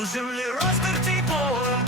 У землі розтертий полем,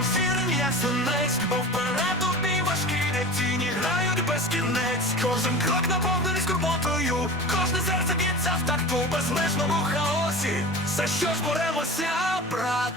у сірим я сонець, бо вперед бій важкі де тіні грають без кінець. Кожен крок наповнений скорботою, кожне серце б'ється в такту безмежному хаосі. За що ж боремося, брат?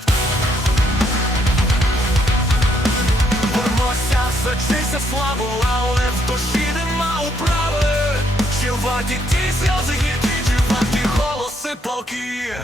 Боремося за честь, за славу, але в душі нема управи. Чи варті ті сльози гіркі, чи варті голоси полки?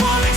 What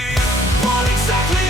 to you. What exactly?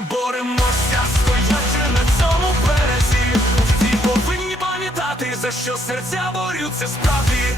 боремося, стоячи на цьому березі? Всі повинні пам'ятати, за що серця борються справді.